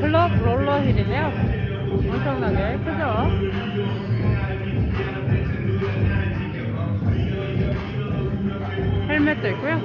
클럽 롤러힐이네요. 엄청나게 크죠? 헬멧도 있고요.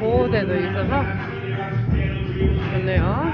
보호대도 있어서 좋네요.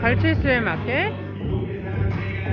발치수에 맞게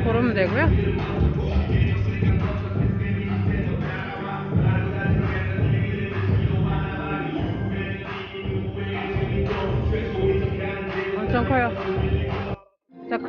고르면 되고요.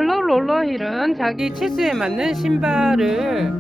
클럽 롤러 힐은 자기 치수에 맞는 신발을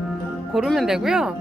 고르면 되고요.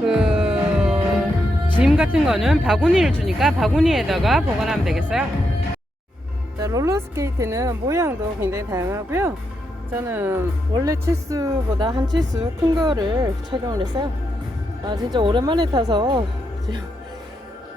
그, 짐 같은 거는 바구니를 주니까 바구니에다가 보관하면 되겠어요. 자, 롤러 스케이트는 모양도 굉장히 다양하고요. 저는 원래 치수보다 한 치수 큰 거를 착용을 했어요. 아, 진짜 오랜만에 타서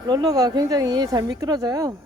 롤러가 굉장히 잘 미끄러져요.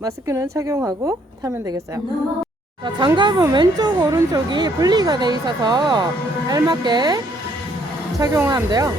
마스크는 착용하고 타면 되겠어요. 자, 장갑은 왼쪽 오른쪽이 분리가 돼 있어서 알맞게 착용하면 돼요.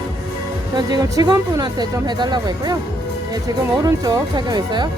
전 지금 직원분한테 좀 해달라고 했고요. 예, 지금 오른쪽 착용했어요.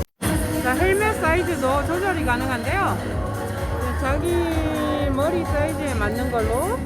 자, 헬멧 사이즈도 조절이 가능한데요. 예, 자기 머리 사이즈에 맞는 걸로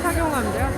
착용하면 돼요.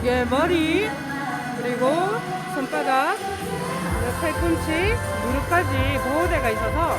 이게 머리, 그리고 손바닥, 팔꿈치, 무릎까지 보호대가 있어서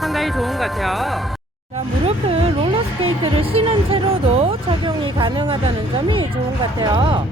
상당히 좋은 것 같아요. 자, 무릎은 롤러스케이트를 신은 채로도 착용이 가능하다는 점이 좋은 것 같아요.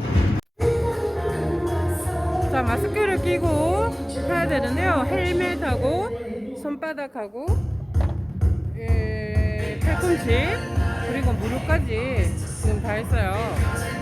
자, 마스크를 끼고 타야 되는데요. 헬멧하고 손바닥하고 예, 팔꿈치 그리고 무릎까지 지금 다 했어요.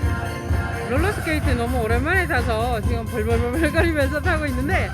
롤러스케이트 너무 오랜만에 타서 지금 벌벌벌거리면서 타고 있는데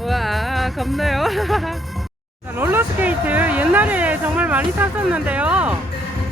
우와 겁나요. 자, 롤러스케이트 옛날에 정말 많이 탔었는데요.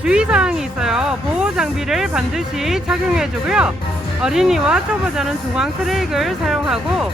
주의사항이 있어요. 보호 장비를 반드시 착용해 주고요. 어린이와 초보자는 중앙 트랙을 사용하고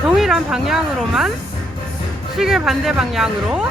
동일한 방향으로만 시계 반대 방향으로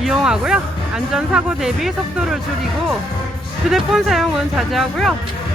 이용하고요. 안전사고 대비 속도를 줄이고 휴대폰 사용은 자제하고요.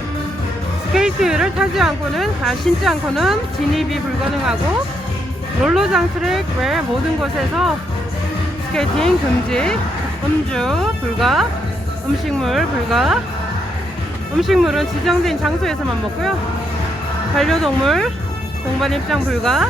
스케이트를 타지 않고는 아, 신지 않고는 진입이 불가능하고 롤러장 트랙 외 모든 곳에서 스케이팅 금지, 음주 불가, 음식물 불가, 음식물은 지정된 장소에서만 먹고요. 반려동물 동반 입장 불가,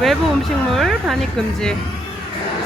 외부 음식물 반입 금지.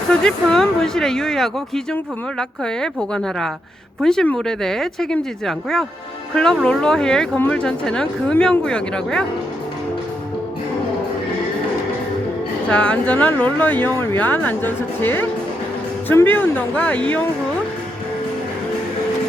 소지품 분실에 유의하고 기중품을 락커에 보관하라. 분실물에 대해 책임지지 않고요. 클럽 롤러힐 건물 전체는 금연구역이라고요. 자, 안전한 롤러 이용을 위한 안전수칙. 준비 운동과 이용 후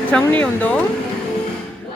정리 운동.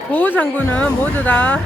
보호 장구는 모두 다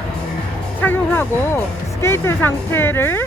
착용하고 스케이트 상태를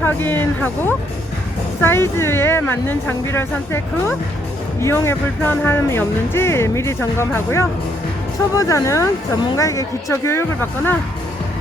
확인하고 사이즈에 맞는 장비를 선택 후 이용에 불편함이 없는지 미리 점검하고요. 초보자는 전문가에게 기초 교육을 받거나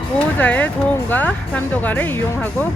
보호자의 도움과 감독 아래 이용하고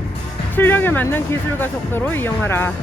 실력에 맞는 기술과 속도로 이용하라.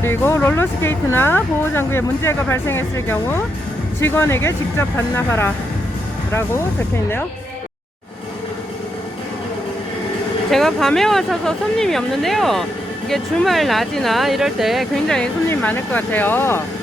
그리고 롤러스케이트나 보호장구에 문제가 발생했을 경우 직원에게 직접 반납하라. 라고 적혀 있네요. 제가 밤에 와서서 손님이 없는데요. 이게 주말 낮이나 이럴 때 굉장히 손님 많을 것 같아요.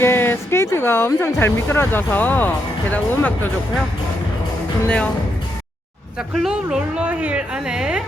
이게 스케이트가 엄청 잘 미끄러져서 게다가 음악도 좋고요. 좋네요. 자, 클럽 롤러힐 안에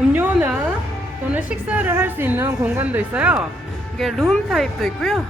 음료나 또는 식사를 할 수 있는 공간도 있어요. 이게 룸 타입도 있고요.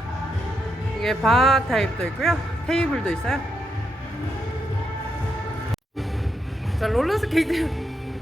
이게 바 타입도 있고요. 테이블도 있어요. 자, 롤러스케이트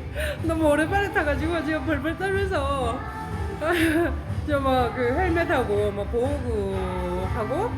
너무 오랜만에 타가지고 지금 벌벌 떨면서 저막그 헬멧하고 막 보호구 하고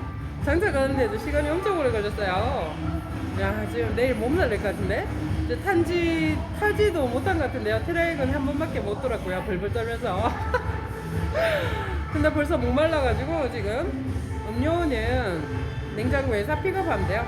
장착하는데도 시간이 엄청 오래 걸렸어요. 야 지금 내일 몸 날릴 것 같은데 이제 탄지 타지도 못한 것 같은데요. 트랙은 한 번밖에 못 돌았고요. 벌벌 떨면서. 근데 벌써 목 말라가지고 지금 음료는 냉장고에서 픽업하면 돼요.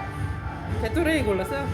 게토레이 골랐어요.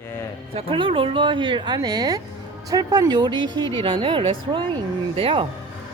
예. 자, 클럽 롤러힐 안에 철판 요리 힐이라는 레스토랑인데요.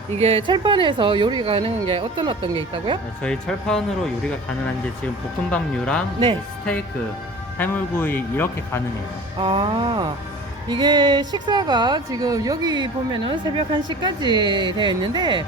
이게 철판에서 요리 가능한 게 어떤 어떤 게 있다고요? 네, 저희 철판으로 요리가 가능한 게 지금 볶음밥류랑 네. 스테이크, 해물구이 이렇게 가능해요. 아, 이게 식사가 지금 여기 보면은 새벽 1시까지 되어 있는데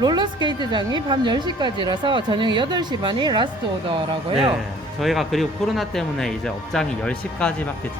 롤러스케이트장이 밤 10시까지라서 저녁 8시 반이 라스트 오더라고요. 네. 저희가 그리고 코로나 때문에 이제 업장이 10시까지밖에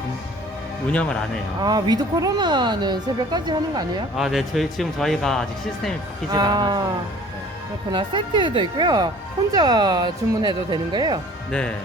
운영을 안 해요. 아, 위드 코로나는 새벽까지 하는 거 아니에요? 아, 네. 저희 지금 저희가 아직 시스템이 바뀌지가 아. 않아서. 그렇구나. 세트도 있고요. 혼자 주문해도 되는 거예요. 네. 네.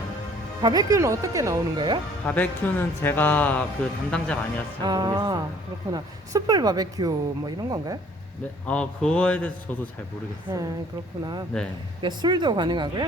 바베큐는 어떻게 나오는 거예요? 바베큐는 제가 그 담당자가 아니라서 잘 아, 모르겠어요. 그렇구나. 숯불 바베큐 뭐 이런 건가요? 네. 어, 그거에 대해서 저도 잘 모르겠어요. 네, 그렇구나. 네. 네, 술도 가능하고요.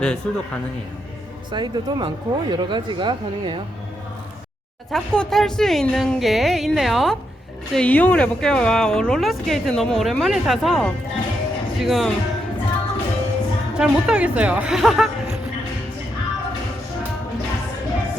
네, 술도 가능해요. 사이드도 많고 여러 가지가 가능해요. 잡고 탈 수 있는 게 있네요. 이제 이용을 해볼게요. 와, 어, 롤러스케이트 너무 오랜만에 타서 지금 잘 못하겠어요.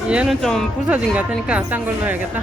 얘는 좀 부서진 것 같으니까 딴 걸로 해야겠다.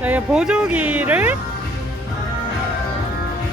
자, 이 보조기를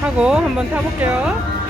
하고 한번 타볼게요.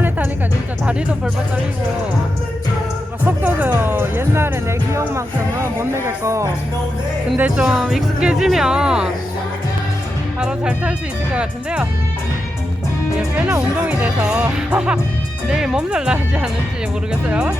오랜만에 타니까 진짜 다리도 벌벌 떨리고 속도도 옛날에 내 기억만큼은 못 내겠고 근데 좀 익숙해지면 바로 잘 탈 수 있을 것 같은데요. 이게 꽤나 운동이 돼서 내일 몸살 나지 않을지 모르겠어요.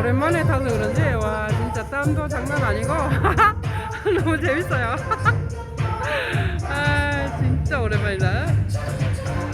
오랜만에 타서 그런지 와 진짜 땀도 장난 아니고 너무 재밌어요. 아 진짜 오랜만이다.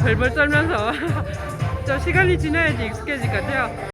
벌벌 떨면서 좀 시간이 지나야지 익숙해질 것 같아요.